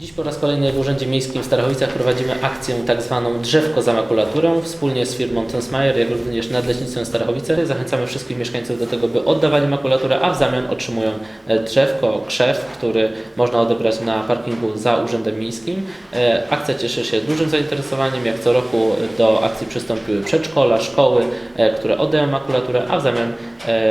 Dziś po raz kolejny w Urzędzie Miejskim w Starachowicach prowadzimy akcję tak zwaną Drzewko za makulaturę wspólnie z firmą Tonsmajer, jak również Nadleśnictwem Starachowice. Zachęcamy wszystkich mieszkańców do tego, by oddawali makulaturę, a w zamian otrzymują e, drzewko, krzew, który można odebrać na parkingu za Urzędem Miejskim. E, akcja cieszy się dużym zainteresowaniem. Jak co roku do akcji przystąpiły przedszkola, szkoły, e, które oddają makulaturę, a w zamian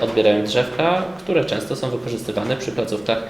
odbierają drzewka, które często są wykorzystywane przy placówkach,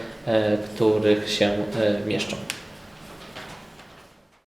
których się mieszczą.